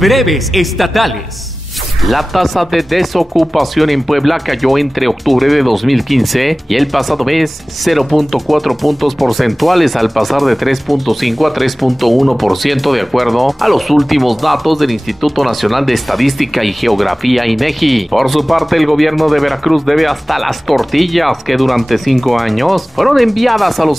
Breves estatales. La tasa de desocupación en Puebla cayó entre octubre de 2015 y el pasado mes 0.4 puntos porcentuales al pasar de 3.5 a 3.1% de acuerdo a los últimos datos del Instituto Nacional de Estadística y Geografía INEGI. Por su parte, el gobierno de Veracruz debe hasta las tortillas que durante cinco años fueron enviadas a los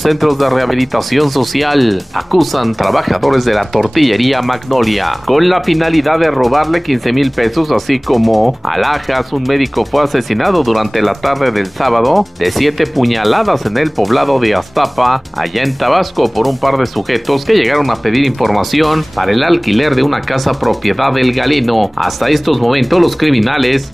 centros de rehabilitación social. Acusan trabajadores de la tortillería Magnolia con la finalidad de robarle 15 mil pesos así como Alhajas, un médico fue asesinado durante la tarde del sábado de siete puñaladas en el poblado de Aztapa, allá en Tabasco, por un par de sujetos que llegaron a pedir información para el alquiler de una casa propiedad del Galeno. Hasta estos momentos los criminales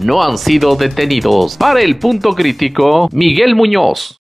no han sido detenidos. Para el punto crítico, Miguel Muñoz.